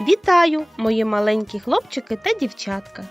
Вітаю, мої маленькі хлопчики та дівчатка.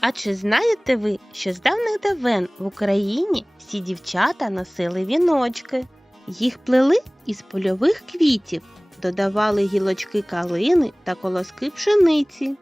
А чи знаєте ви, що з давних давен в Україні всі дівчата носили віночки? Їх плели із польових квітів, додавали гілочки калини та колоски пшениці.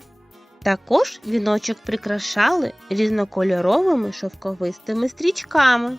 Також віночок прикрашали різнокольоровими шовковистими стрічками.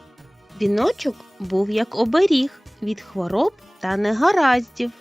Віночок був як оберіг від хвороб та негараздів.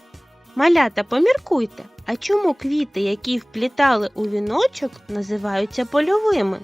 Малята, поміркуйте, а чому квіти, які вплітали у віночок, називаються польовими?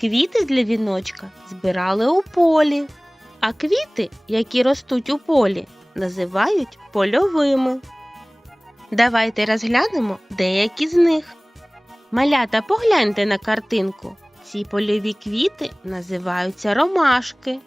Квіти для віночка збирали у полі, а квіти, які ростуть у полі, називають польовими. Давайте розглянемо деякі з них. Малята, погляньте на картинку. Ці польові квіти називаються ромашки.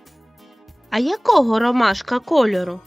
А якого ромашка кольору?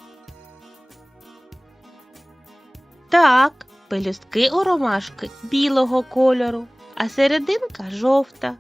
Так, пелюстки у ромашки білого кольору, а серединка жовта.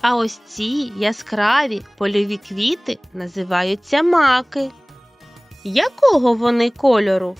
А ось ці яскраві польові квіти називаються маки. Якого вони кольору?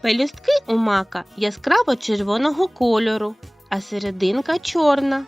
Пелюстки у мака яскраво червоного кольору, а серединка чорна.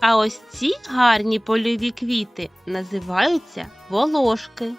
А ось ці гарні польові квіти називаються волошки.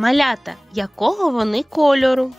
Малята, якого вони кольору?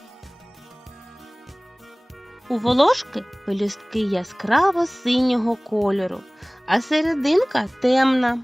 У волошки пелюстки яскраво синього кольору, а серединка темна.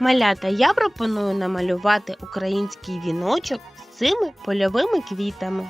Малята, я пропоную намалювати український віночок з цими польовими квітами.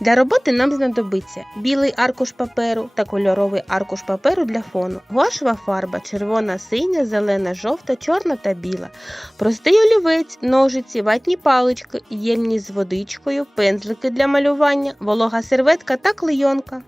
Для роботи нам знадобиться білий аркуш паперу та кольоровий аркуш паперу для фону, гуашева фарба, червона, синя, зелена, жовта, чорна та біла, простий олівець, ножиці, ватні палички, ємність з водичкою, пензлики для малювання, волога серветка та клейонка.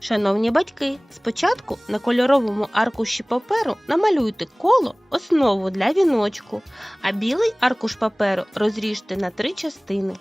Шановні батьки, спочатку на кольоровому аркуші паперу намалюйте коло основу для віночку, а білий аркуш паперу розріжте на три частини.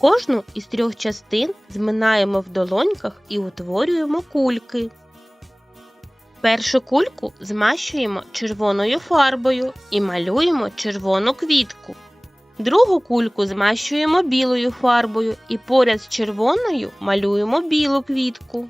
Кожну із трьох частин зминаємо в долоньках і утворюємо кульки. Першу кульку змащуємо червоною фарбою і малюємо червону квітку. Другу кульку змащуємо білою фарбою і поряд з червоною малюємо білу квітку.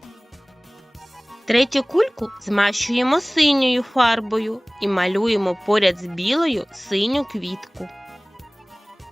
Третю кульку змащуємо синьою фарбою і малюємо поряд з білою синю квітку.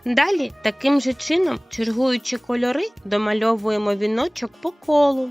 Далі таким же чином, чергуючи кольори, домальовуємо віночок по колу.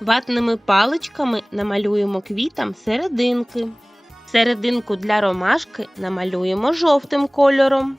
Ватними паличками намалюємо квітам серединки. Серединку для ромашки намалюємо жовтим кольором.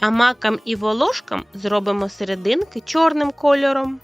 А макам і волошкам зробимо серединки чорним кольором.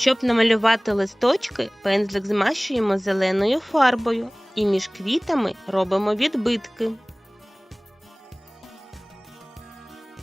Щоб намалювати листочки, пензлик змащуємо зеленою фарбою і між квітами робимо відбитки.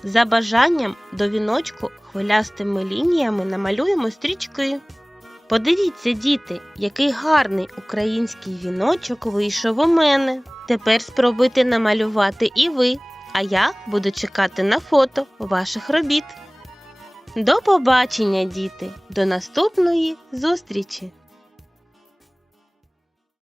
За бажанням до віночку хвилястими лініями намалюємо стрічки. Подивіться, діти, який гарний український віночок вийшов у мене. Тепер спробуйте намалювати і ви, а я буду чекати на фото ваших робіт. До побачення, діти! До наступної зустрічі!